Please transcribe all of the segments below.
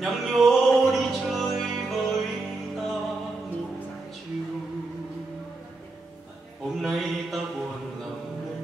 nhắn nhô đi chơi với ta một chiều. Hôm nay ta buồn lắm đây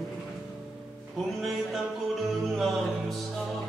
hôm nay ta cô đơn làm sao?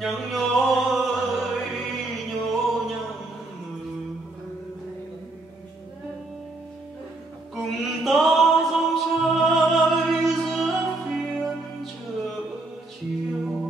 Nhắn nhô ơi nhố người. Cùng ta dòng chơi giữa phiên chợ chiều.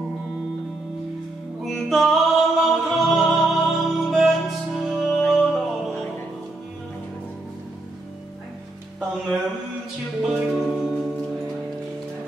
Tặng em chiếc bánh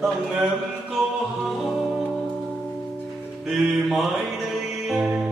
tặng em câu hát. Để mai đây em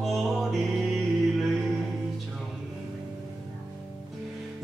có đi lấy chồng.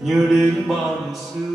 Nhớ đến bạn xưa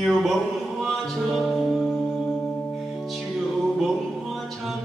nhiều bông hoa trắng, chiều bông hoa trắng.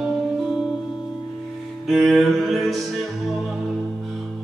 Để em lên xe hoa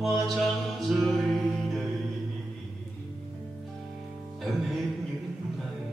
hoa trắng rơi đầy. Em hết những ngày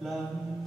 lang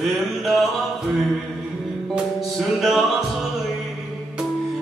đêm đã về, sương đã rơi,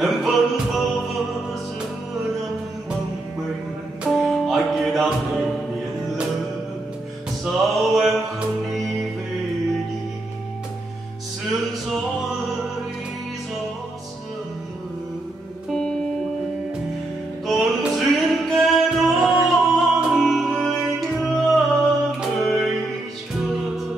em vẫn vơ vơ giữa nắng bồng bềnh. Ai kia đang nhìn biển lớn, sao em không đi về đi? Sương gió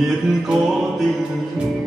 biết có tình yêu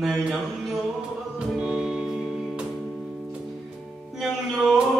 này nhắn nhớ ơi nhắn nhố